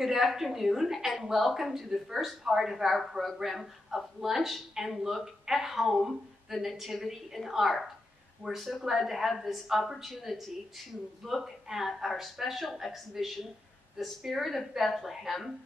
Good afternoon and welcome to the first part of our program of Lunch and Look at Home, the Nativity in Art. We're so glad to have this opportunity to look at our special exhibition, The Spirit of Bethlehem,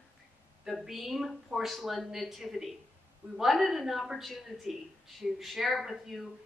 the Boehm Porcelain Nativity. We wanted an opportunity to share it with you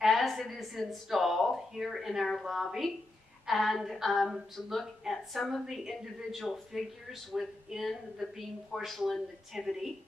as it is installed here in our lobby and um, to look at some of the individual figures within the Boehm porcelain nativity.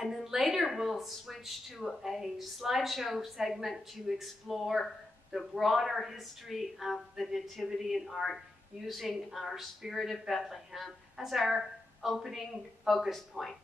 And then later we'll switch to a slideshow segment to explore the broader history of the nativity and art using our Spirit of Bethlehem as our opening focus point.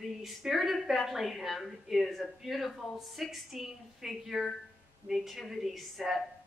The Spirit of Bethlehem is a beautiful 16 figure nativity set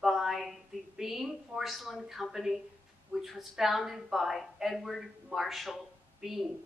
by the Boehm Porcelain Company, which was founded by Edward Marshall Boehm.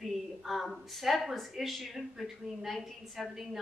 The um, set was issued between 1979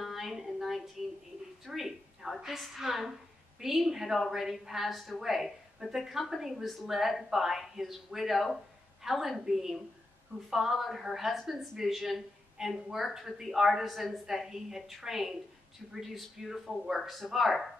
and 1983. Now, at this time, Boehm had already passed away, but the company was led by his widow, Helen Boehm, who followed her husband's vision and worked with the artisans that he had trained to produce beautiful works of art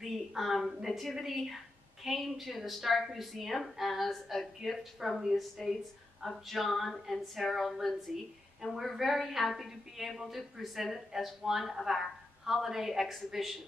the um, Nativity came to the Stark Museum as a gift from the estates of John and Sarah Lindsay, and we're very happy to be able to present it as one of our holiday exhibitions.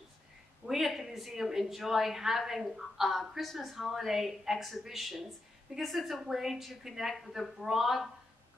We at the museum enjoy having uh, Christmas holiday exhibitions because it's a way to connect with a broad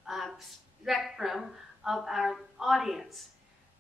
uh, spectrum of our audience.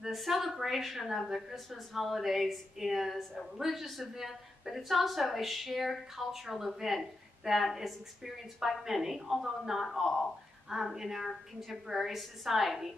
The celebration of the Christmas holidays is a religious event, but it's also a shared cultural event that is experienced by many, although not all, um, in our contemporary society.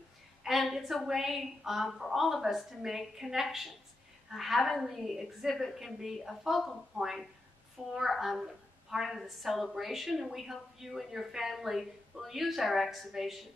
And it's a way um, for all of us to make connections. Uh, having the exhibit can be a focal point for um, part of the celebration, and we hope you and your family will use our exhibition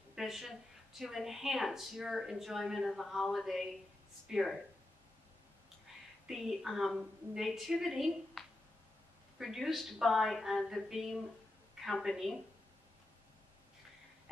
to enhance your enjoyment of the holiday spirit. The um, Nativity, produced by uh, the Boehm Company,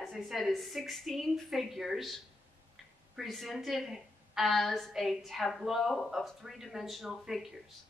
as I said, is 16 figures presented as a tableau of three-dimensional figures.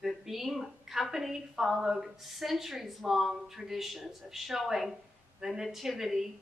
The Boehm Company followed centuries-long traditions of showing the Nativity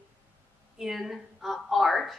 in uh, art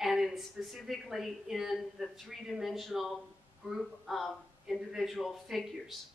and in specifically in the three-dimensional group of individual figures.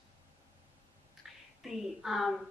The um,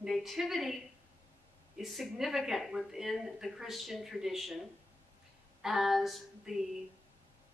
nativity is significant within the Christian tradition as the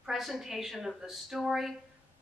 presentation of the story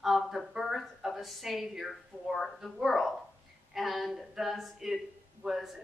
of the birth of a Savior for the world. And thus it was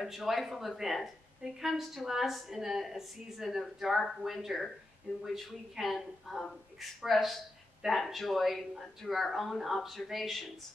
a, a joyful event it comes to us in a, a season of dark winter in which we can um, express that joy uh, through our own observations.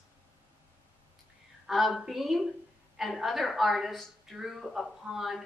Uh, Boehm and other artists drew upon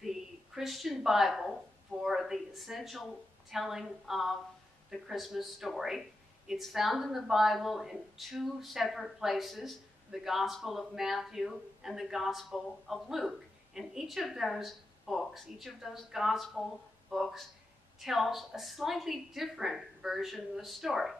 the Christian Bible for the essential telling of the Christmas story. It's found in the Bible in two separate places, the Gospel of Matthew and the Gospel of Luke. And each of those books, each of those gospel books, tells a slightly different version of the story.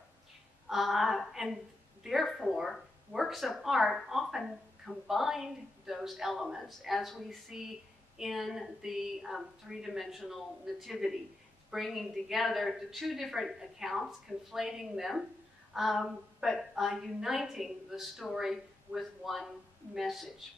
Uh, and therefore, works of art often combine those elements as we see in the um, three-dimensional nativity, bringing together the two different accounts, conflating them, um, but uh, uniting the story with one message.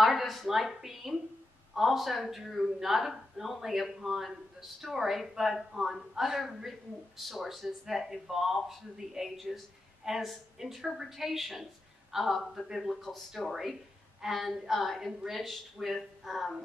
Artists like Boehm also drew not only upon the story, but on other written sources that evolved through the ages as interpretations of the biblical story and uh, enriched with um,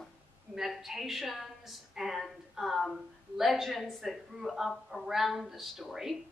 meditations and um, legends that grew up around the story.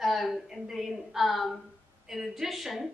Um, and then, um, in addition,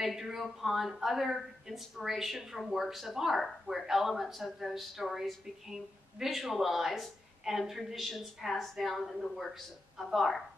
they drew upon other inspiration from works of art, where elements of those stories became visualized and traditions passed down in the works of art.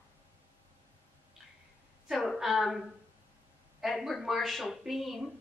So um, Edward Marshall Boehm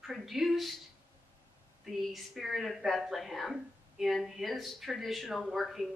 produced the Spirit of Bethlehem in his traditional working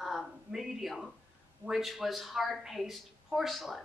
um, medium, which was hard paste porcelain.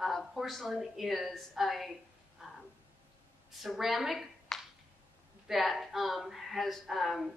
Uh, porcelain is a ceramic that um, has um,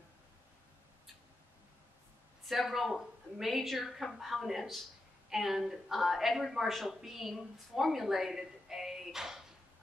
several major components. And uh, Edward Marshall Boehm formulated a,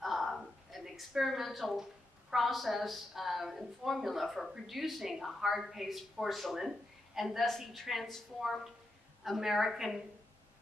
um, an experimental process uh, and formula for producing a hard paste porcelain, and thus he transformed American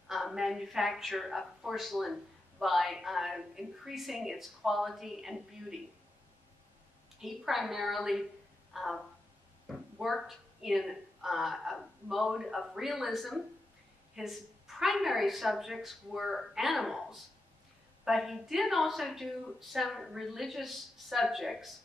uh, manufacture of porcelain by uh, increasing its quality and beauty. He primarily uh, worked in uh, a mode of realism. His primary subjects were animals, but he did also do some religious subjects,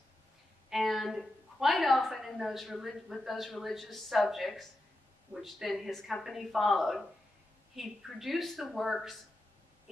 and quite often in those with those religious subjects, which then his company followed, he produced the works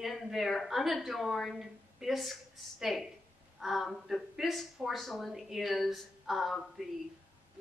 in their unadorned bisque state. Um, the bisque porcelain is uh, the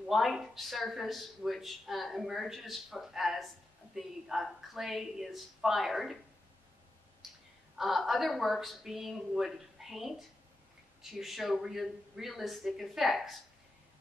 white surface which uh, emerges as the uh, clay is fired. Uh, other works being wood paint to show real, realistic effects.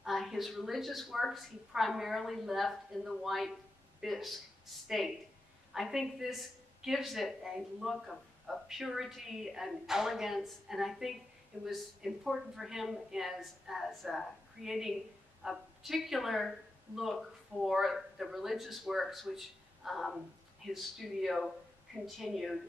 Uh, his religious works he primarily left in the white bisque state. I think this gives it a look of, of purity and elegance, and I think it was important for him as, as uh, creating a particular look for the religious works, which um, his studio continued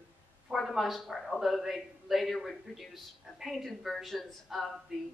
for the most part, although they later would produce uh, painted versions of the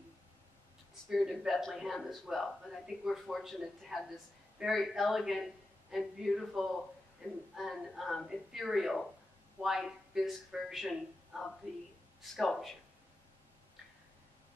Spirit of Bethlehem as well. But I think we're fortunate to have this very elegant and beautiful and, and um, ethereal white bisque version of the sculpture.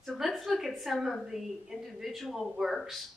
So let's look at some of the individual works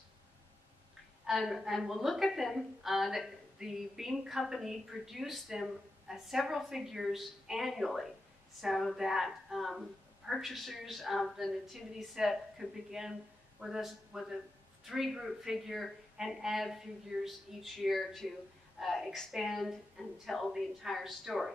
and, and we'll look at them. Uh, the, the Boehm Company produced them uh, several figures annually so that um, purchasers of the nativity set could begin with a, with a three group figure and add figures each year to uh, expand and tell the entire story.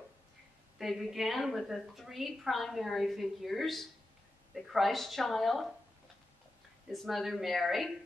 They began with the three primary figures, the Christ child, his mother Mary,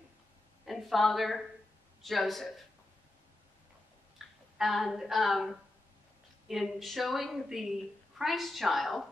and father Joseph. And um, in showing the Christ child,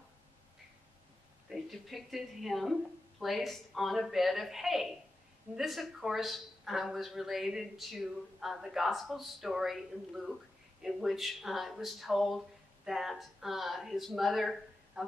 they depicted him placed on a bed of hay. And this, of course, uh, was related to uh, the gospel story in Luke, in which uh, it was told that uh, his mother uh,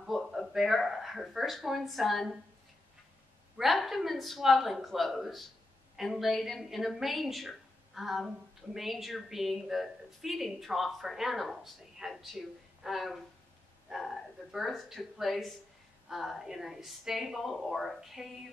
bare her firstborn son, wrapped him in swaddling clothes, and laid him in a manger. Um, manger being the feeding trough for animals. They had to, um, uh, the birth took place uh, in a stable or a cave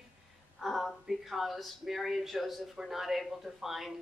um, because Mary and Joseph were not able to find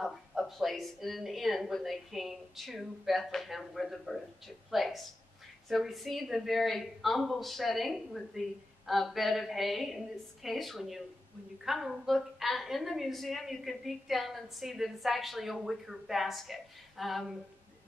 a, a, place in an inn when they came to Bethlehem where the birth took place. So we see the very humble setting with the uh, bed of hay. In this case, when you when you come and look at, in the museum, you can peek down and see that it's actually a wicker basket um,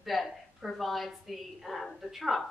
that provides the um, the trunk.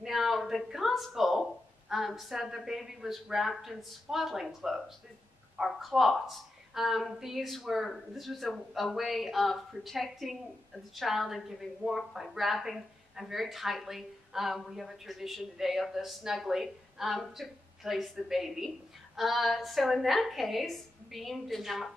Now, the gospel um, said the baby was wrapped in swaddling clothes, these are cloths. Um, these were, this was a, a, way of protecting the child and giving warmth by wrapping uh, very tightly. Um, we have a tradition today of the snuggly um, to place the baby. Uh, so in that case, Boehm did not,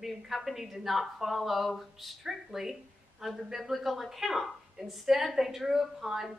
Boehm Company did not follow strictly uh, the biblical account. Instead, they drew upon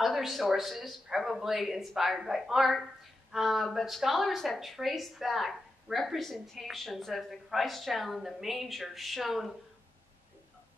other sources, probably inspired by art, uh, but scholars have traced back representations of the Christ child in the manger shown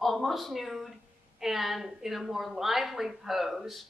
almost nude and in a more lively pose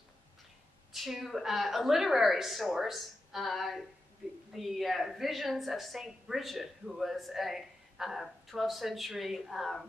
to uh, a literary source, uh, the, the uh, visions of Saint Bridget, who was a 12th uh, century um,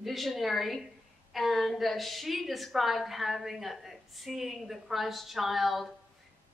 visionary. And uh, she described having a, seeing the Christ child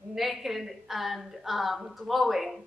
naked and um, glowing,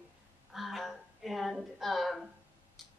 uh, and um,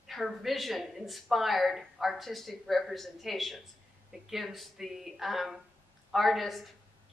her vision inspired artistic representations. It gives the um, artist,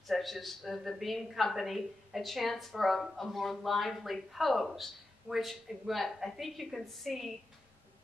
such as the, the, Boehm Company, a chance for a, a more lively pose, which what I think you can see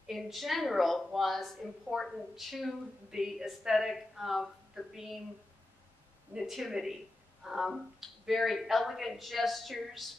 in general was important to the aesthetic of the Boehm Nativity. Um, very elegant gestures,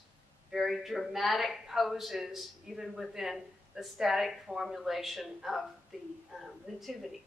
very dramatic poses, even within the static formulation of the um, Nativity.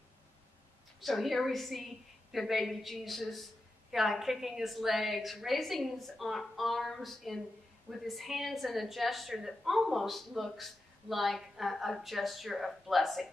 So here we see the baby Jesus uh, kicking his legs, raising his arms in, with his hands in a gesture that almost looks like a, a gesture of blessing.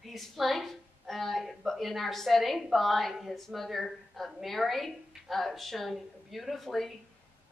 He's flanked uh, in our setting by his mother uh, Mary, uh, shown beautifully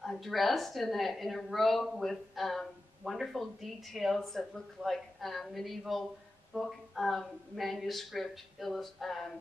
uh, dressed in a, in a robe with um, wonderful details that look like medieval book um, manuscript um,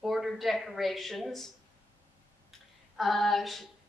border decorations. Uh,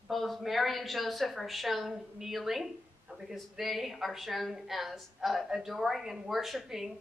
both Mary and Joseph are shown kneeling uh, because they are shown as uh, adoring and worshiping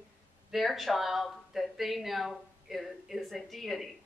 their child that they know is, is a deity.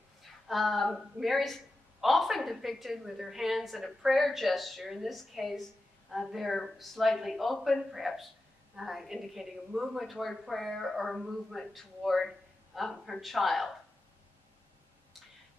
Um, Mary's often depicted with her hands in a prayer gesture. In this case, uh, they're slightly open, perhaps uh, indicating a movement toward prayer or a movement toward um, her child.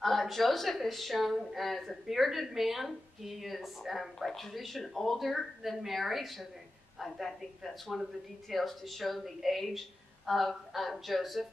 Uh, Joseph is shown as a bearded man. He is, um, by tradition, older than Mary, so uh, I think that's one of the details to show the age of um, Joseph.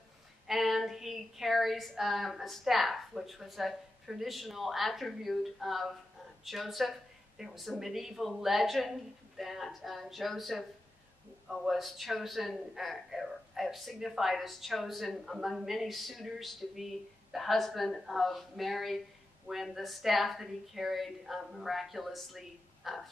And he carries um, a staff, which was a traditional attribute of uh, Joseph. There was a medieval legend that uh, Joseph uh, was chosen, uh, uh, signified as chosen among many suitors to be the husband of Mary when the staff that he carried uh, miraculously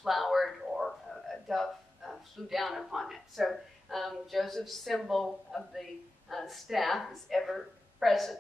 flowered or a dove flew down upon it. So um, Joseph's symbol of the staff is ever present.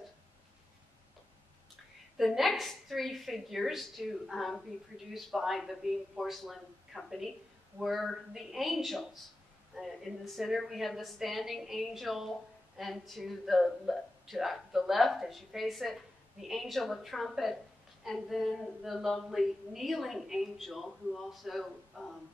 The next three figures to um, be produced by the Boehm Porcelain Company were the angels. Uh, in the center, we have the standing angel, and to the, to uh, the left, as you face it, the angel with trumpet, and then the lovely kneeling angel, who also um,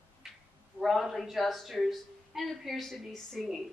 broadly gestures and appears to be singing.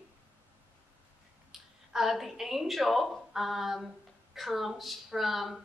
Uh, the angel um, comes from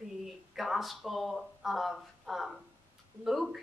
the Gospel of um, Luke,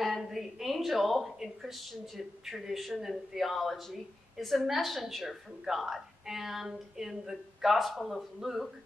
and the angel in Christian tradition and theology is a messenger from God. And in the Gospel of Luke,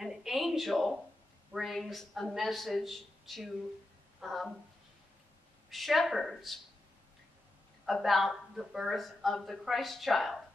an angel brings a message to um, shepherds about the birth of the Christ child.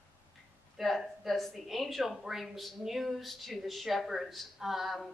That thus the angel brings news to the shepherds um,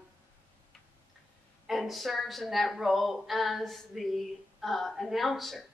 and serves in that role as the uh, announcer.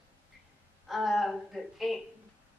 Uh, the,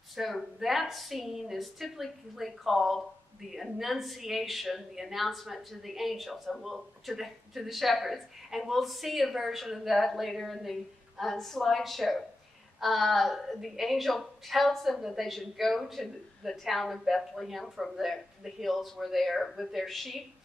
so that scene is typically called the annunciation, the announcement to the angels, and we'll to the to the shepherds, and we'll see a version of that later in the uh, slideshow. Uh, the angel tells them that they should go to the, the town of Bethlehem from the, the hills where they are with their sheep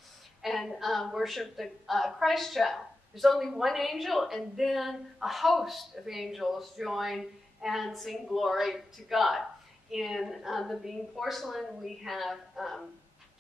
and uh, worship the uh, Christ child. There's only one angel, and then a host of angels join and sing glory to God. In uh, the Boehm Porcelain, we have um,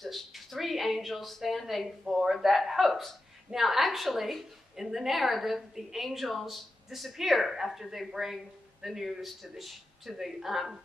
just three angels standing for that host. Now, actually, in the narrative, the angels disappear after they bring the news to the, to the um,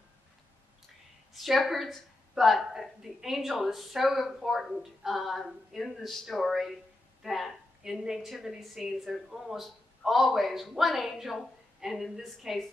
shepherds, but the angel is so important um, in the story that in nativity scenes, there's almost always one angel, and in this case,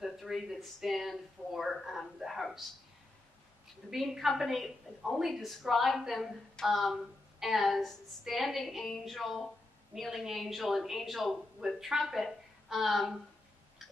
the three that stand for um, the host. The Boehm Company only described them um, as standing angel, kneeling angel, and angel with trumpet, um,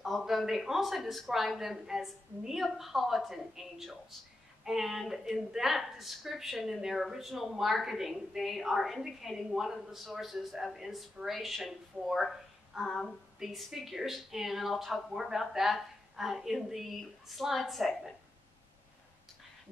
although they also describe them as Neapolitan angels. And in that description, in their original marketing, they are indicating one of the sources of inspiration for um, these figures, and I'll talk more about that uh, in the slide segment.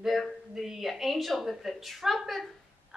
The, the angel with the trumpet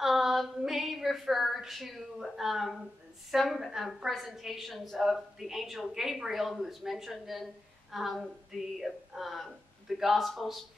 uh, may refer to um, some uh, presentations of the angel Gabriel, who is mentioned in um, the, uh, the Gospels.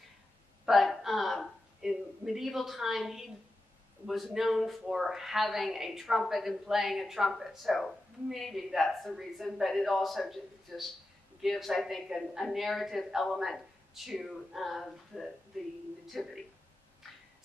But um, in medieval time, he was known for having a trumpet and playing a trumpet. So maybe that's the reason, but it also just gives, I think, a, a narrative element to uh, the, the nativity.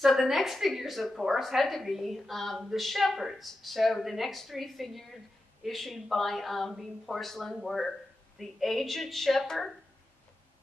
So the next figures, of course, had to be um, the shepherds. So the next three figures issued by um, Boehm Porcelain were the aged shepherd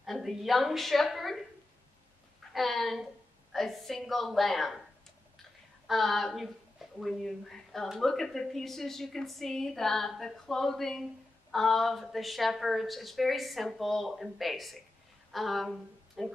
and the young shepherd and a single lamb. Uh, you, when you uh, look at the pieces, you can see that the clothing of the shepherds is very simple and basic. Um, in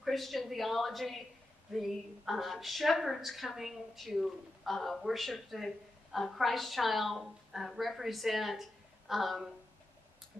Christian theology, the uh, shepherds coming to uh, worship the uh, Christ child uh, represent um,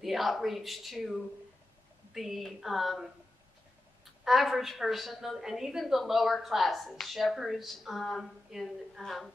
the outreach to the um, average person and even the lower classes. Shepherds um, in um,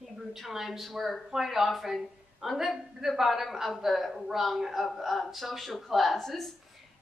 Hebrew times were quite often on the, the bottom of the rung of uh, social classes,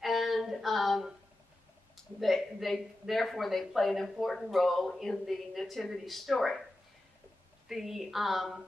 and um, they, they, therefore they play an important role in the nativity story. The um,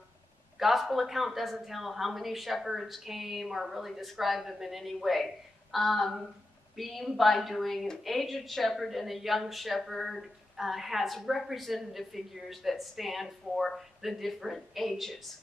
gospel account doesn't tell how many shepherds came or really describe them in any way. Um, Boehm, by doing an aged shepherd and a young shepherd, uh, has representative figures that stand for the different ages.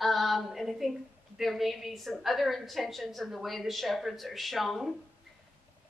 Um, and I think there may be some other intentions in the way the shepherds are shown.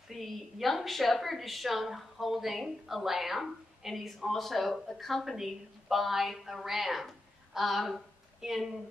The young shepherd is shown holding a lamb, and he's also accompanied by a ram. Um, in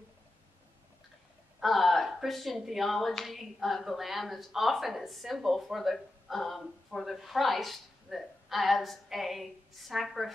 uh, Christian theology, uh, the lamb is often a symbol for the um, for the Christ that, as a sacrif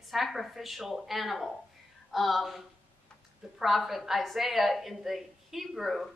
sacrificial animal. Um, the prophet Isaiah in the Hebrew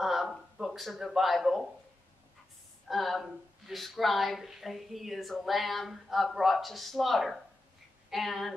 um, books of the Bible um, described uh, he is a lamb uh, brought to slaughter. And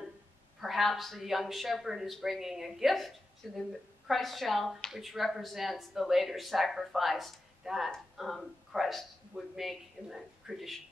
perhaps the young shepherd is bringing a gift to the Christ child, which represents the later sacrifice that um, Christ would make in the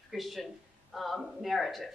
Christian um, narrative.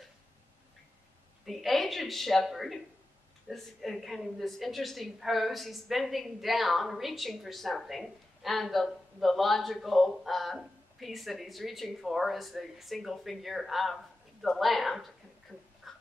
The aged shepherd, this uh, kind of this interesting pose, he's bending down, reaching for something, and the, the logical um, piece that he's reaching for is the single figure of the lamb to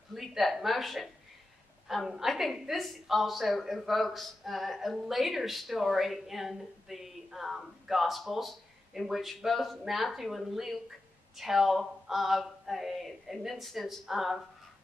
complete that motion. Um, I think this also evokes uh, a later story in the um, Gospels in which both Matthew and Luke tell of a, an instance of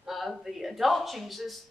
uh, the adult Jesus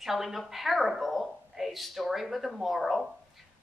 telling a parable, a story with a moral,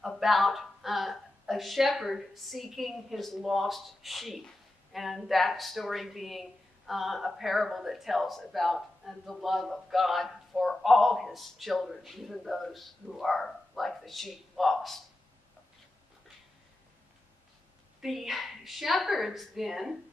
about uh, a shepherd seeking his lost sheep. And that story being uh, a parable that tells about uh, the love of God for all his children, even those who are like the sheep lost. The shepherds then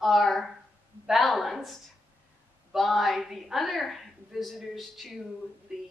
are balanced by the other visitors to the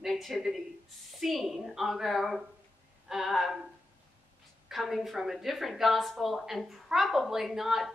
nativity scene, although um, coming from a different gospel and probably not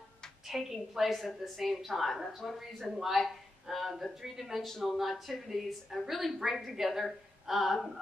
taking place at the same time. That's one reason why uh, the three-dimensional nativities uh, really bring together um,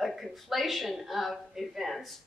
a, a conflation of events.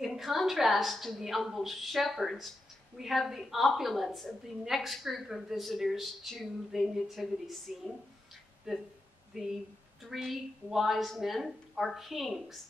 In contrast to the humble shepherds, we have the opulence of the next group of visitors to the nativity scene. The, the three wise men are kings.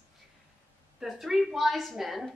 The three wise men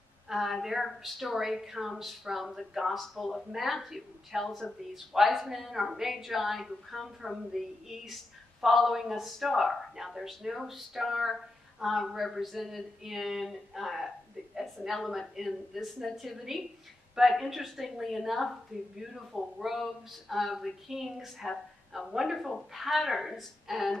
uh, their story comes from the Gospel of Matthew, who tells of these wise men or magi who come from the east following a star. Now, there's no star uh, represented in uh, as an element in this nativity, but interestingly enough, the beautiful robes of the kings have uh, wonderful patterns, and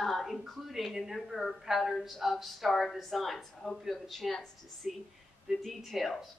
uh, including a number of patterns of star designs. I hope you have a chance to see the details.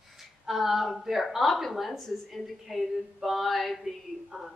Uh, their opulence is indicated by the uh,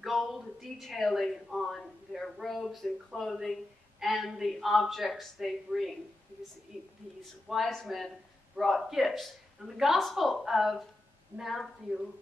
gold detailing on their robes and clothing and the objects they bring. These, these wise men brought gifts. And the Gospel of Matthew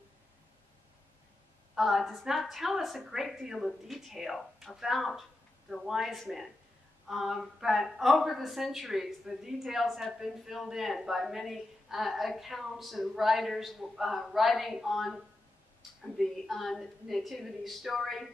uh, does not tell us a great deal of detail about the wise men. Um, but over the centuries, the details have been filled in by many uh, accounts and writers uh, writing on the uh, nativity story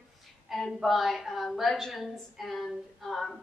and by uh, legends and um,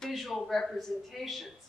visual representations.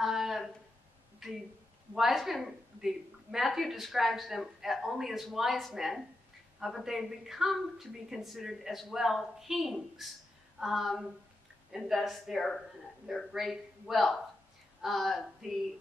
Uh, the wise men, the Matthew describes them only as wise men, uh, but they've become to be considered as well kings, um, and thus their, their great wealth. Uh, the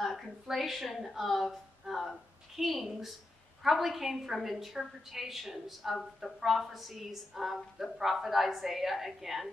uh, conflation of uh, kings probably came from interpretations of the prophecies of the prophet Isaiah again.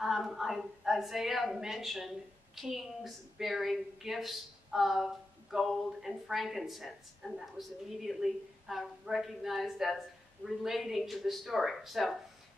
Um, I, Isaiah mentioned kings bearing gifts of gold and frankincense, and that was immediately uh, recognized as relating to the story. So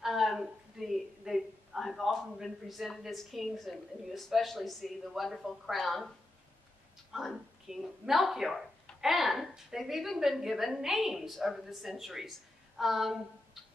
um, the, they have often been presented as kings, and, and you especially see the wonderful crown on King Melchior. And they've even been given names over the centuries. Um,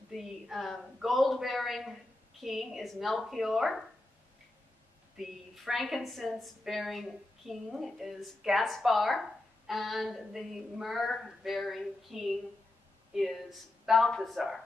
the um, gold-bearing king is Melchior. The frankincense-bearing king is Gaspar. And the myrrh-bearing king is Balthazar.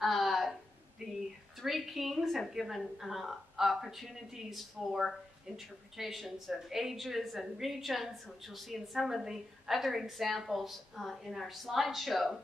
Uh, the three kings have given uh, opportunities for interpretations of ages and regions, which you'll see in some of the other examples uh, in our slideshow.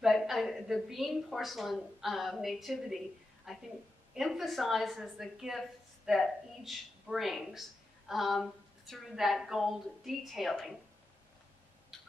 But uh, the Boehm porcelain uh, nativity, I think, emphasizes the gifts that each brings um, through that gold detailing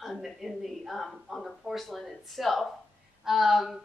on the, in the, um, on the porcelain itself. Um,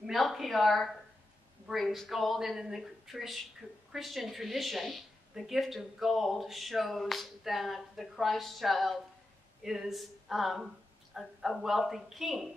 Melchior brings gold, and in the Christian tradition, the gift of gold shows that the Christ child is um, a, a, wealthy king.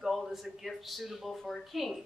gold is a gift suitable for a king.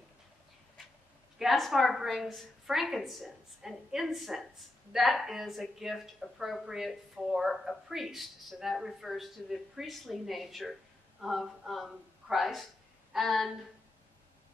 Gaspar brings frankincense and incense. That is a gift appropriate for a priest. So that refers to the priestly nature of um, Christ. And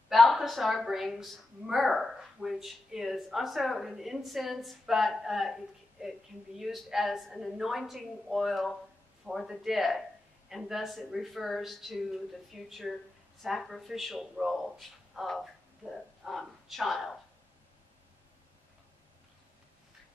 Balthasar brings myrrh, which is also an incense, but uh, it, it can be used as an anointing oil for the dead. And thus it refers to the future sacrificial role of the um, child.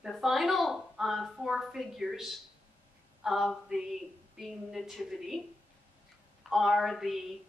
The final uh, four figures of the Boehm nativity are the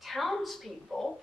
townspeople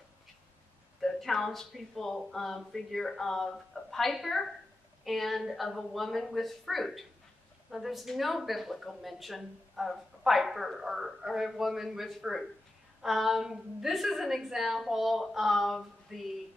the townspeople um, figure of a piper and of a woman with fruit. Now, there's no biblical mention of a piper or, or a woman with fruit. Um, this is an example of the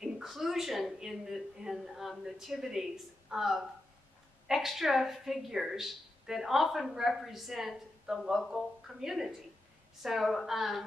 inclusion in, the, in um, nativities of extra figures that often represent the local community. So um,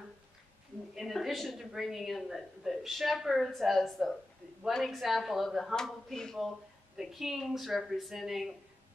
in addition to bringing in the, the shepherds as the, one example of the humble people, the kings representing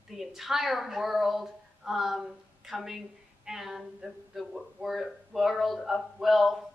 the entire world um, coming, and the, the wor world of wealth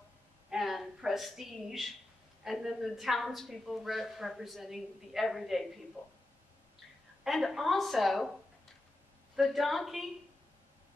and prestige, and then the townspeople re representing the everyday people. And also the donkey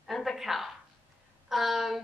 and the cow. Um,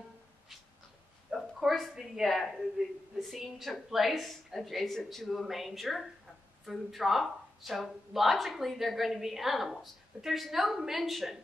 of course, the, uh, the, the scene took place adjacent to a manger, a food trough, so logically they're going to be animals. But there's no mention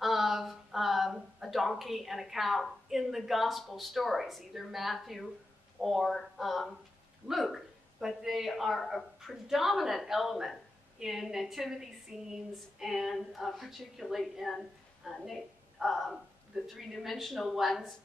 of um, a donkey and a cow in the gospel stories, either Matthew or um, Luke. But they are a predominant element in nativity scenes and uh, particularly in uh, um, the three-dimensional ones.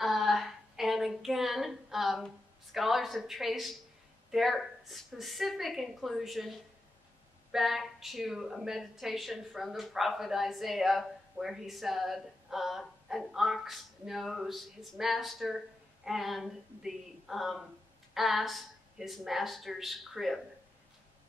Uh, and again, um, scholars have traced their specific inclusion back to a meditation from the prophet Isaiah, where he said, uh, An ox knows his master, and the um, ass his master's crib,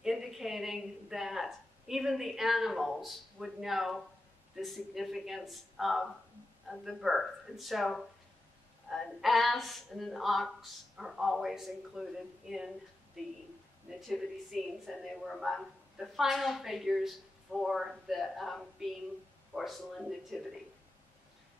indicating that even the animals would know the significance of, of the birth. And so an ass and an ox are always included in the nativity scenes, and they were among the final figures for the um, Boehm porcelain nativity.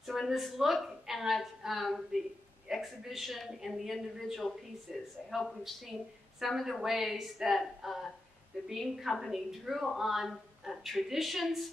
So in this look at um, the exhibition and the individual pieces, I hope we've seen some of the ways that uh, the Boehm Company drew on uh, traditions,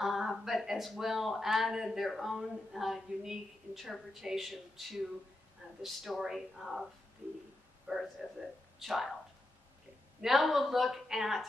uh, but as well added their own uh, unique interpretation to uh, the story of the birth of the child. Okay. Now we'll look at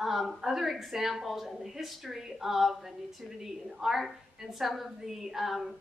um, other examples and the history of the nativity in art and some of the um,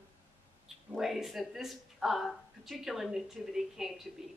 ways that this uh, particular nativity came to be.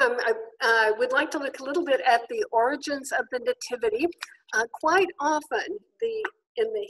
Um, I uh, would like to look a little bit at the origins of the nativity. Uh, quite often, the in the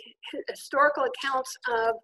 historical accounts of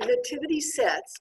nativity sets,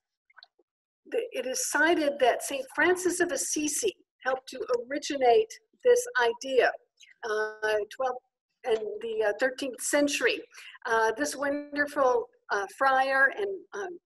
the, it is cited that St. Francis of Assisi helped to originate this idea. Uh, 12 in the 13th uh, century. Uh, this wonderful uh, friar and um,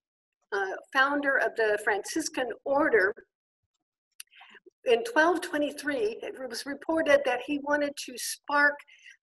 uh, founder of the Franciscan order in 1223, it was reported that he wanted to spark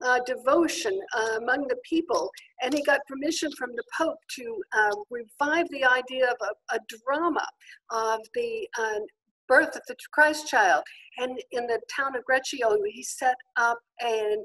uh, devotion uh, among the people, and he got permission from the Pope to uh, revive the idea of a, a drama of the uh, birth of the Christ child. And in the town of Greccio, he set up an,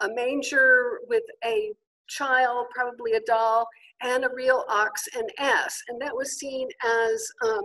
a manger with a child, probably a doll, and a real ox and ass. And that was seen as um,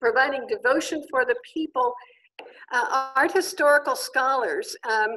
providing devotion for the people. Uh, art historical scholars um,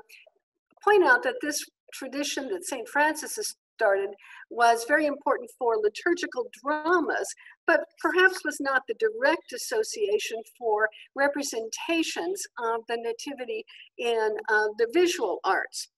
point out that this tradition that St. Francis has started was very important for liturgical dramas, but perhaps was not the direct association for representations of the Nativity in uh, the visual arts.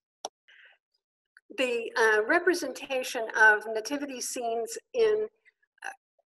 The uh, representation of nativity scenes in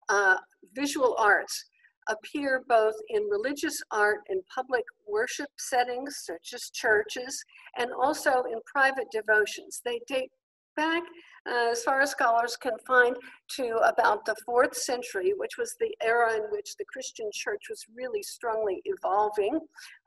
uh, visual arts appear both in religious art and public worship settings, such as churches, and also in private devotions. They date back, uh, as far as scholars can find, to about the fourth century, which was the era in which the Christian church was really strongly evolving.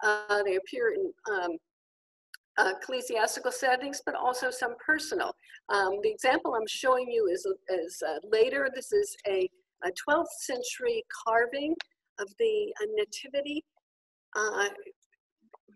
Uh, they appear in um, ecclesiastical settings, but also some personal. Um, the example I'm showing you is, is uh, later. This is a a 12th century carving of the uh, Nativity, uh,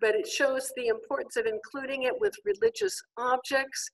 but it shows the importance of including it with religious objects.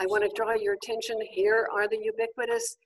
I want to draw your attention here are the ubiquitous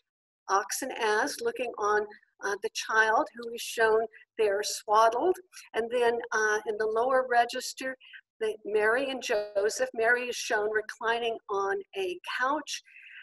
ox and ass looking on uh, the child who is shown there swaddled. And then uh, in the lower register, the Mary and Joseph. Mary is shown reclining on a couch.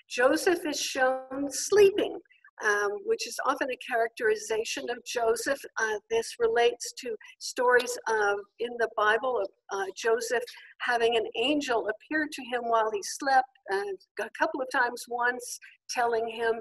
Joseph is shown sleeping um, which is often a characterization of Joseph. Uh, this relates to stories of, in the Bible of uh, Joseph having an angel appear to him while he slept, a couple of times once telling him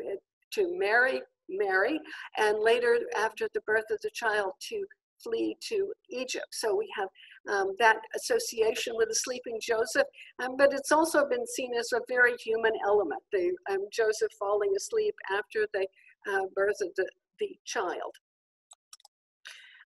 to marry Mary, and later after the birth of the child to flee to Egypt. So we have um, that association with the sleeping Joseph, um, but it's also been seen as a very human element, the um, Joseph falling asleep after the uh, birth of the, the child.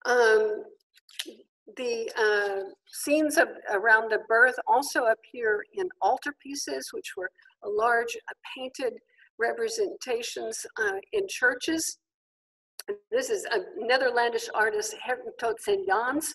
Um, the uh, scenes of, around the birth also appear in altarpieces, which were large uh, painted representations uh, in churches. This is a Netherlandish artist, Geertgen tot Sint Jans,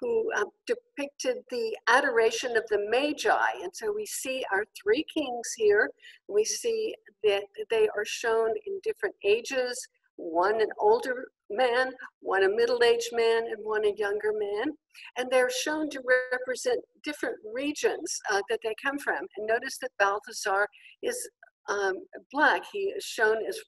who uh, depicted the adoration of the Magi. And so we see our three kings here. We see that they are shown in different ages, one an older man, one a middle-aged man, and one a younger man. And they're shown to represent different regions uh, that they come from. And notice that Balthasar is um, black. He is shown as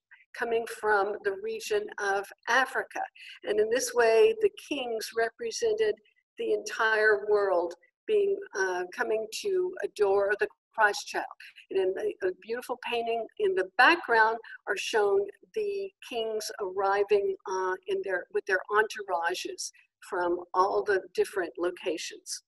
coming from the region of Africa. And in this way, the kings represented the entire world being uh, coming to adore the Christ child. And in the, a beautiful painting in the background are shown the kings arriving uh, in their with their entourages from all the different locations.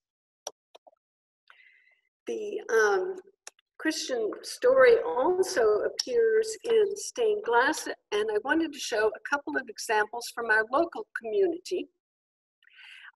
The um, Christian story also appears in stained glass, and I wanted to show a couple of examples from our local community.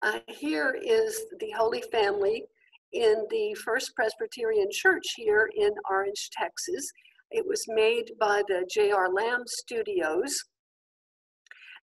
Uh, here is the Holy Family in the First Presbyterian Church here in Orange, Texas. It was made by the J.R. Lamb Studios.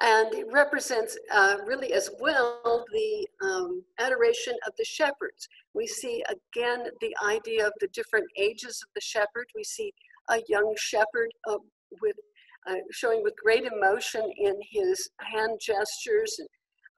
And it represents uh, really as well the um, adoration of the shepherds. We see again the idea of the different ages of the shepherd. We see a young shepherd uh, with uh, showing with great emotion in his hand gestures.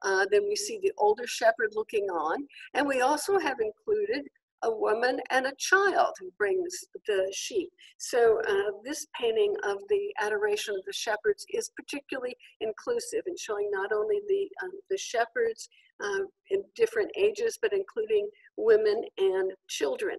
Uh, then we see the older shepherd looking on. And we also have included a woman and a child who brings the sheep. So uh, this painting of the adoration of the shepherds is particularly inclusive in showing not only the, um, the shepherds uh, in different ages, but including women and children.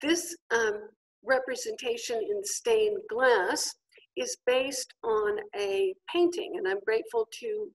This um, representation in stained glass is based on a painting, and I'm grateful to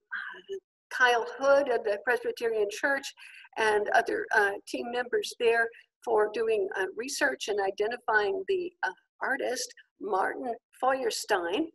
uh, Kyle Hood of the Presbyterian Church and other uh, team members there for doing uh, research and identifying the uh, artist, Martin Feuerstein.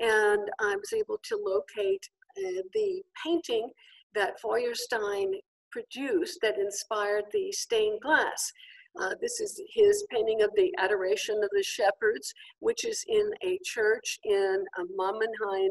And I was able to locate uh, the painting that Feuerstein produced that inspired the stained glass. Uh, this is his painting of the Adoration of the Shepherds, which is in a church in uh, Mommenheim,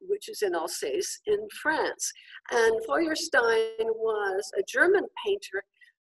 which is in Alsace in France. And Feuerstein was a German painter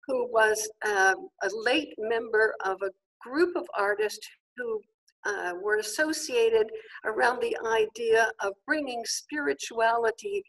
who was um, a late member of a group of artists who uh, were associated around the idea of bringing spirituality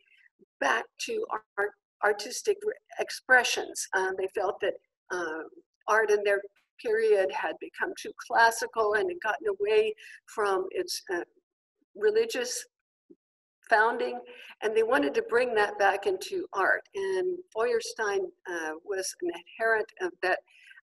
back to art, artistic expressions. Um, they felt that uh, art in their period had become too classical and had gotten away from its uh, religious founding, and they wanted to bring that back into art. And Feuerstein uh, was an adherent of that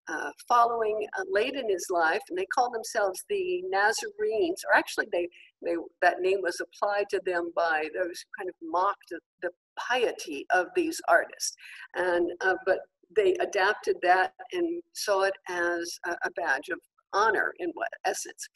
uh, following uh, late in his life, and they called themselves the Nazarenes, or actually they, they that name was applied to them by those who kind of mocked the, the piety of these artists. And uh, but they adapted that and saw it as a, a badge of honor in what essence.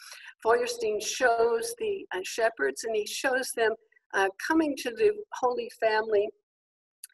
Feuerstein shows the uh, shepherds and he shows them uh, coming to the Holy Family,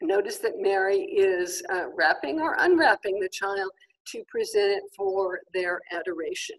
notice that Mary is uh, wrapping or unwrapping the child to present it for their adoration.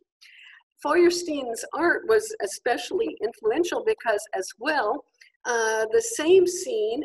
Feuerstein's art was especially influential because, as well, uh, the same scene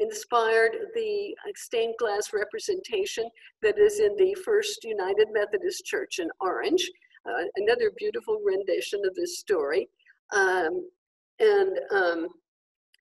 inspired the stained glass representation that is in the First United Methodist Church in Orange. Uh, another beautiful rendition of this story. Um, and um,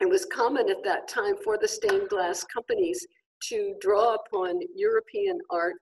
it was common at that time for the stained glass companies to draw upon European art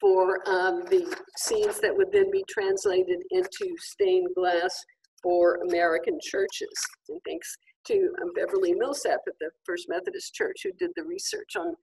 for um, the scenes that would then be translated into stained glass for American churches. And thanks to um, Beverly Millsap at the First Methodist Church who did the research on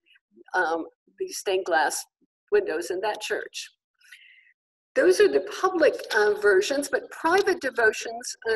um, the stained glass windows in that church. Those are the public uh, versions, but private devotions uh,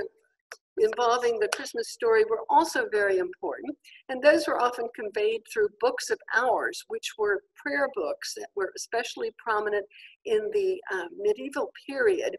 involving the Christmas story were also very important. And those were often conveyed through books of hours, which were prayer books that were especially prominent in the uh, medieval period.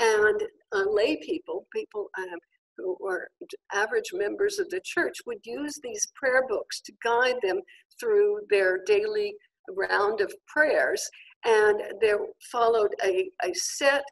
And uh, lay people, people um, who were average members of the church, would use these prayer books to guide them through their daily round of prayers. And there followed a, a set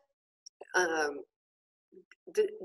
um,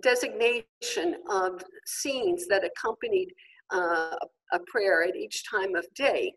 designation of scenes that accompanied uh, a prayer at each time of day.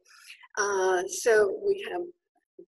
Uh, so we have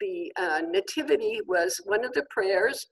the uh, Nativity was one of the prayers,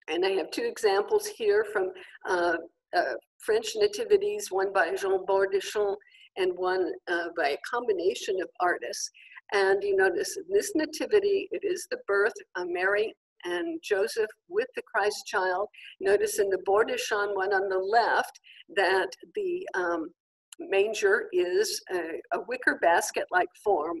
and I have two examples here from uh, uh, French nativities, one by Jean Bourdichon and one uh, by a combination of artists. And you notice in this nativity, it is the birth of Mary and Joseph with the Christ child. Notice in the Bourdichon one on the left that the um, manger is a, a wicker basket-like form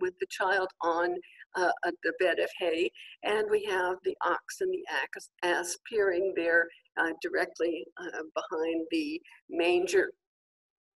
with the child on uh, the bed of hay, and we have the ox and the ass, ass peering there uh, directly uh, behind the manger.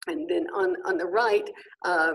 And then on, on the right, uh,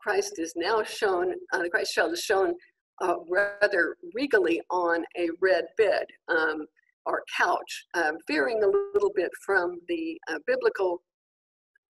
Christ is now shown, uh, the Christ child is shown uh, rather regally on a red bed um, or couch, uh, veering a little bit from the uh, biblical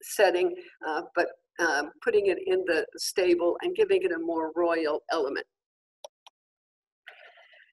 setting, uh, but um, putting it in the stable and giving it a more royal element.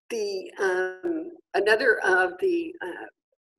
The um, another of the uh,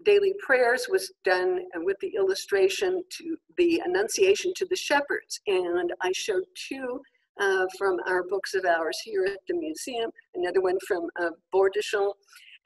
daily prayers was done with the illustration to the Annunciation to the shepherds, and I showed two uh, from our books of hours here at the museum, another one from uh,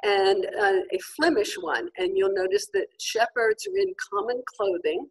and uh, a Flemish one. And you'll notice that shepherds are in common clothing,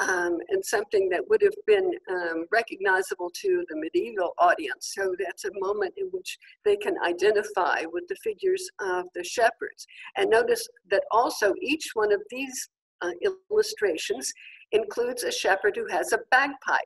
um, and something that would have been um, recognizable to the medieval audience. So that's a moment in which they can identify with the figures of the shepherds. And notice that also each one of these uh, illustrations includes a shepherd who has a bagpipe.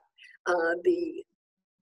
Uh, the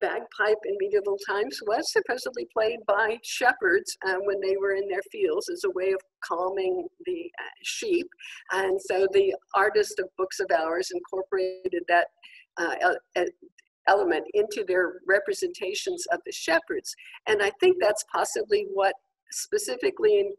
bagpipe in medieval times was supposedly played by shepherds uh, when they were in their fields as a way of calming the uh, sheep. And so the artists of books of hours incorporated that uh, element into their representations of the shepherds. And I think that's possibly what specifically in,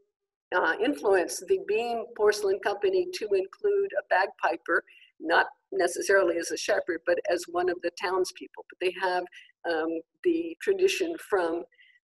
uh, influenced the Boehm Porcelain Company to include a bagpiper, not necessarily as a shepherd, but as one of the townspeople. But they have um, the tradition from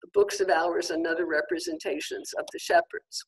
the books of hours and other representations of the shepherds.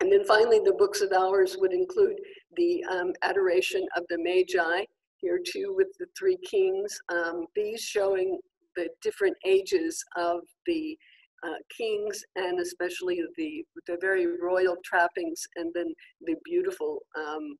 And then finally, the books of hours would include the um, adoration of the Magi, here too with the three kings, um, these showing the different ages of the uh, kings and especially the, the very royal trappings and then the beautiful um,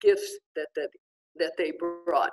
gifts that, that, that they brought.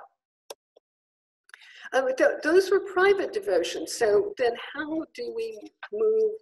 Uh, th those were private devotions. So then how do we move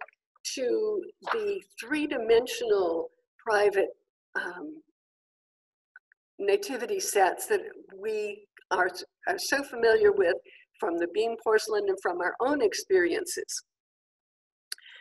to the three-dimensional private um, nativity sets that we are, are so familiar with from the Boehm porcelain and from our own experiences?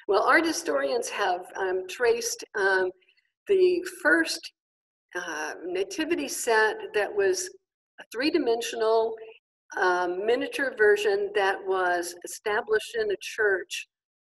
Well, art historians have um, traced um, the first uh, nativity set that was three-dimensional um, miniature version that was established in a church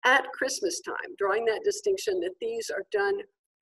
at Christmas time, drawing that distinction that these are done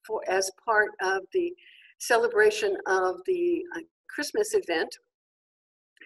for as part of the celebration of the uh, Christmas event.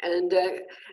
And uh,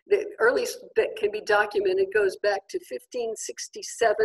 the earliest that can be documented goes back to 1567,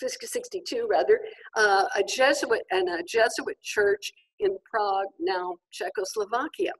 1562 rather, uh, a Jesuit and a Jesuit church in Prague, now Czechoslovakia.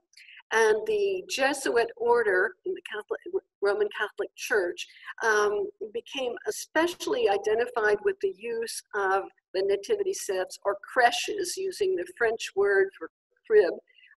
And the Jesuit order in the Catholic, Roman Catholic Church um, became especially identified with the use of the nativity sets or creches, using the French word for crib,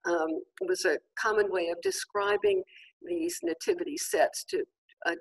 um, was a common way of describing these nativity sets to uh,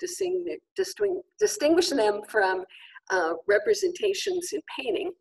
distinguish them from uh, representations in painting.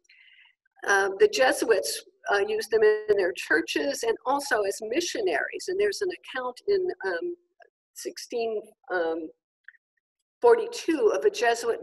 Um, the Jesuits uh, used them in their churches and also as missionaries. And there's an account in um, 1642 um, of a Jesuit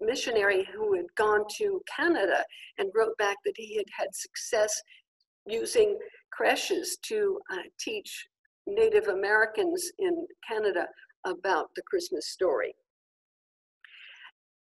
missionary who had gone to Canada and wrote back that he had had success using creches to uh, teach Native Americans in Canada about the Christmas story.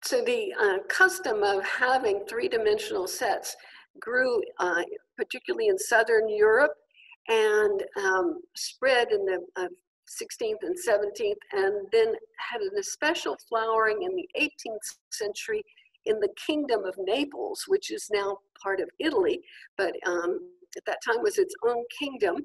So the uh, custom of having three-dimensional sets grew uh, particularly in Southern Europe and um, spread in the uh, 16th and 17th and then had an especial flowering in the 18th century in the Kingdom of Naples, which is now part of Italy, but um, at that time was its own kingdom.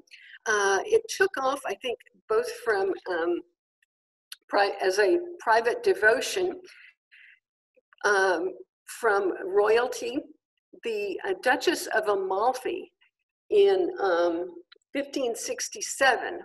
Uh, it took off, I think, both from um, as a private devotion um, from royalty the uh, Duchess of Amalfi in um, 1567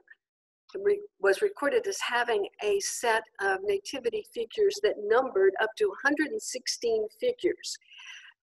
re was recorded as having a set of nativity figures that numbered up to 116 figures.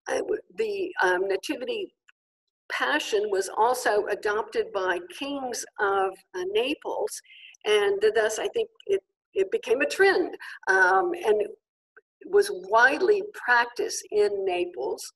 W- the um, nativity passion was also adopted by kings of uh, Naples, and thus I think it, it became a trend um, and was widely practiced in Naples.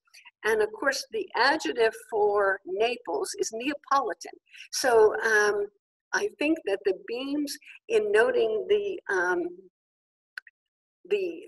And of course, the adjective for Naples is Neapolitan. So um, I think that the Boehms in noting the um, the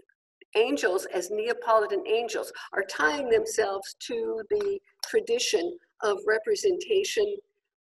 angels as Neapolitan angels are tying themselves to the tradition of representation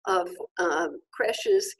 of um, creches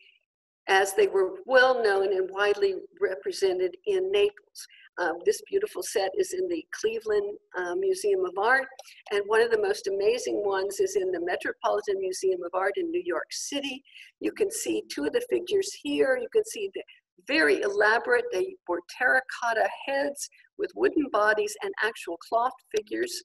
as they were well known and widely represented in Naples. Um, this beautiful set is in the Cleveland uh, Museum of Art, and one of the most amazing ones is in the Metropolitan Museum of Art in New York City. You can see two of the figures here. You can see the very elaborate, they were terracotta heads with wooden bodies and actual cloth figures.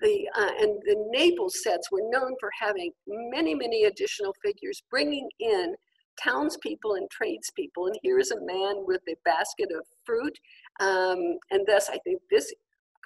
The, uh, and the Naples sets were known for having many, many additional figures, bringing in townspeople and tradespeople. And here's a man with a basket of fruit. Um, and thus, I think this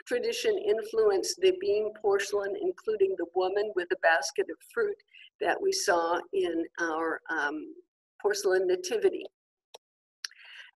tradition influenced the Boehm porcelain, including the woman with a basket of fruit that we saw in our um, porcelain nativity.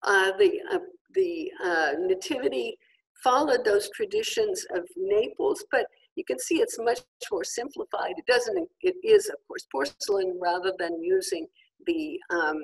Uh, the uh, the uh, nativity followed those traditions of Naples, but you can see it's much more simplified. It doesn't, it is of course porcelain rather than using the um,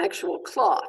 actual cloth.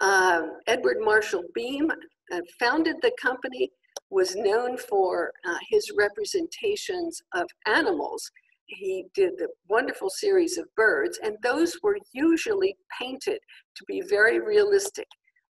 Um, Edward Marshall Boehm uh, founded the company, was known for uh, his representations of animals. He did the wonderful series of birds, and those were usually painted to be very realistic.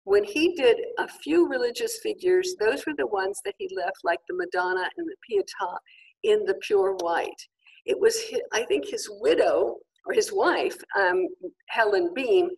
When he did a few religious figures, those were the ones that he left, like the Madonna and the Pietà, in the pure white. It was, his, I think, his widow or his wife, um, Helen Boehm,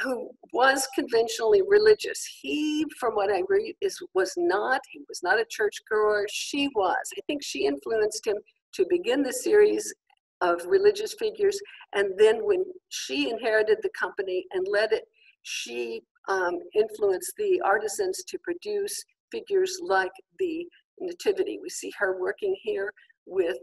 who was conventionally religious. He, from what I read, is was not. He was not a churchgoer. She was. I think she influenced him to begin the series of religious figures, and then when she inherited the company and led it, she um, influenced the artisans to produce figures like the Nativity. We see her working here with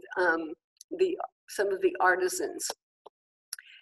um, the some of the artisans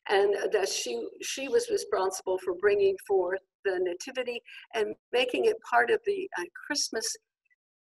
and that she she was responsible for bringing forth the nativity and making it part of the uh, Christmas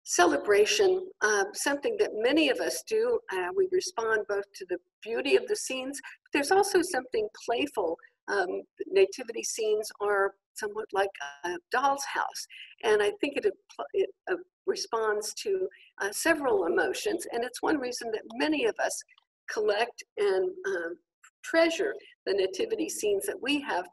celebration, uh, something that many of us do. Uh, we respond both to the beauty of the scenes, but there's also something playful. Um, nativity scenes are somewhat like a doll's house, and I think it, it uh, responds to uh, several emotions, and it's one reason that many of us collect and um, treasure the nativity scenes that we have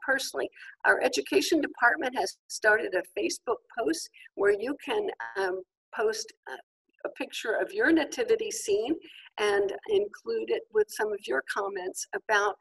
personally. Our education department has started a Facebook post where you can um, post a, a picture of your nativity scene and include it with some of your comments about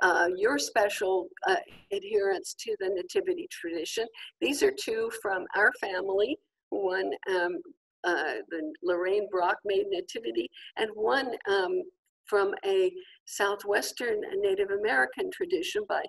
uh, your special uh, adherence to the nativity tradition. These are two from our family. One, um, uh, the Lorraine Brock made nativity, and one um, from a Southwestern Native American tradition by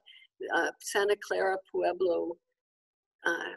uh, Santa Clara Pueblo uh,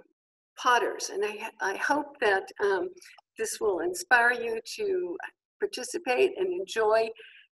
potters. And I, I hope that um, this will inspire you to participate and enjoy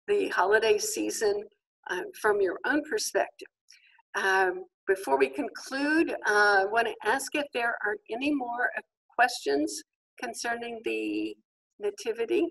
the holiday season uh, from your own perspective. Um, before we conclude, uh, I want to ask if there are any more questions concerning the nativity.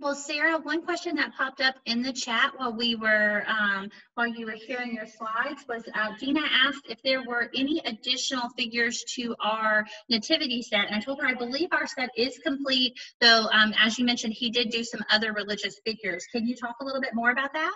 Well, Sarah, one question that popped up in the chat while we were, um, while you were sharing your slides was uh, Dina asked if there were any additional figures to our nativity set. And I told her I believe our set is complete, though, um, as you mentioned, he did do some other religious figures. Can you talk a little bit more about that?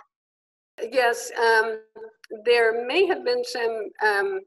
Yes, um, there may have been some um,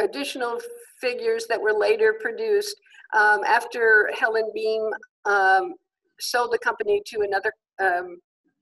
additional figures that were later produced um, after Helen Boehm um, sold the company to another um,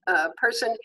uh, person,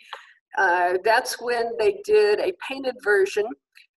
uh, that's when they did a painted version.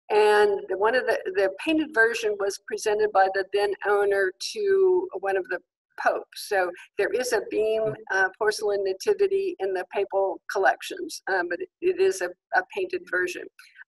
And one of the, the painted version was presented by the then owner to one of the popes. So there is a Boehm uh, porcelain nativity in the papal collections, um, but it, is a, a, painted version.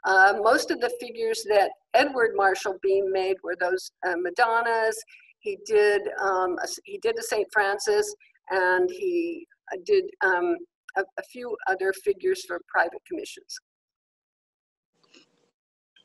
Uh, most of the figures that Edward Marshall Boehm made were those uh, Madonnas. He did um, a, he did a St. Francis, and he uh, did um, a, a few other figures for private commissions.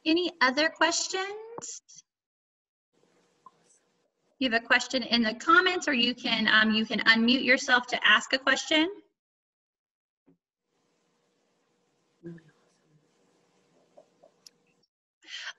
Any other questions? You have a question in the comments or you can, um, you can unmute yourself to ask a question.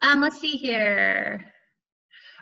Um, let's see here.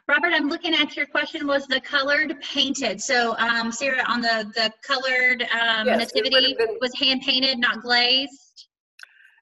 Robert, I'm looking at your question was the colored painted. So, um, Sarah, on the, the colored, um, Yes, nativity been- was hand painted, not glazed?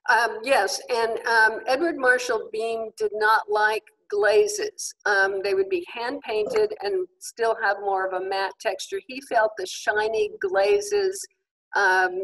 Um, yes, and um, Edward Marshall Boehm did not like glazes. Um, they would be hand painted and still have more of a matte texture. He felt the shiny glazes um,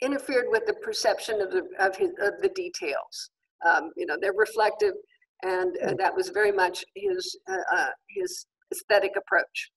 interfered with the perception of the of, his, of the details. Um, you know, they're reflective, and uh, that was very much his uh, uh, his aesthetic approach.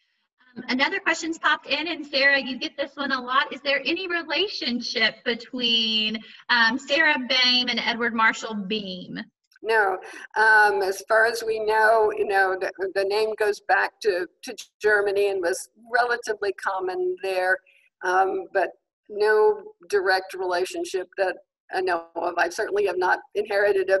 Um, Another question's popped in, and Sarah, you get this one a lot. Is there any relationship between um, Sarah Boehme and Edward Marshall Boehm? No, um, as far as we know, you know, the, the name goes back to, to Germany and was relatively common there, um, but no direct relationship that I know of. I certainly have not inherited a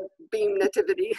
Boehm nativity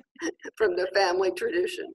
from the family tradition.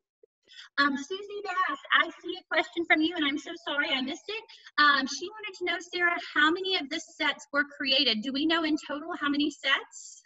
Um, Susie Bass, I see a question from you, and I'm so sorry I missed it. Um, she wanted to know, Sarah, how many of the sets were created? Do we know in total how many sets?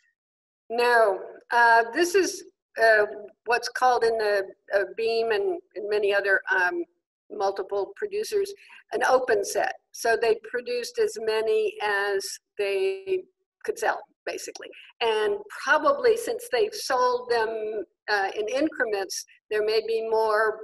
No, uh, this is uh, what's called in the uh, Boehm and, and many other um, multiple producers an open set. So they produced as many as they could sell, basically. And probably since they've sold them uh, in increments, there may be more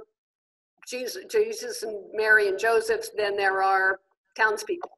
Jesus, Jesus and Mary and Joseph than there are townspeople.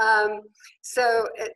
Um, so uh,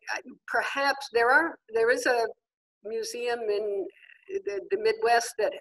perhaps there are there is a museum in the, the Midwest that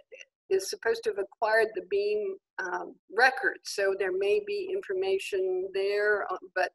is supposed to have acquired the Boehm um, records. So there may be information there, uh, but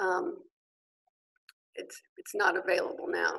um, it's it's not available now.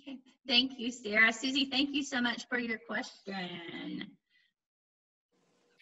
Okay, thank you, Sarah. Susie, thank you so much for your question.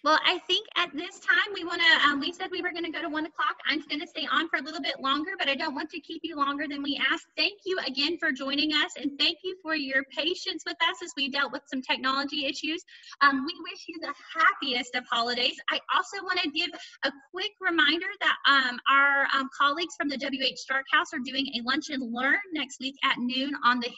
Well, I think at this time we want to, um, we said we were going to go to one o'clock. I'm going to stay on for a little bit longer, but I don't want to keep you longer than we asked. Thank you again for joining us and thank you for your patience with us as we dealt with some technology issues. Um, we wish you the happiest of holidays. I also want to give a quick reminder that um, our um, colleagues from the WH Stark House are doing a lunch and learn next week at noon on the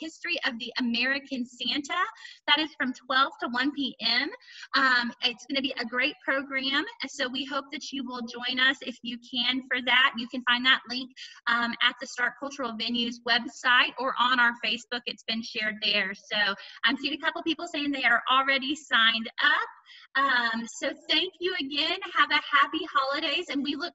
history of the American Santa. That is from 12 to 1 p.m. Um, it's going to be a great program. So we hope that you will join us if you can for that. You can find that link um, at the Stark Cultural Venues website or on our Facebook. It's been shared there. So I'm seeing a couple people saying they are already signed up. Um, so thank you again. Have a happy holidays, and we look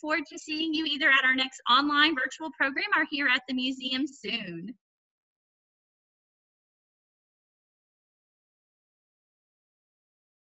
forward to seeing you either at our next online virtual program or here at the museum soon.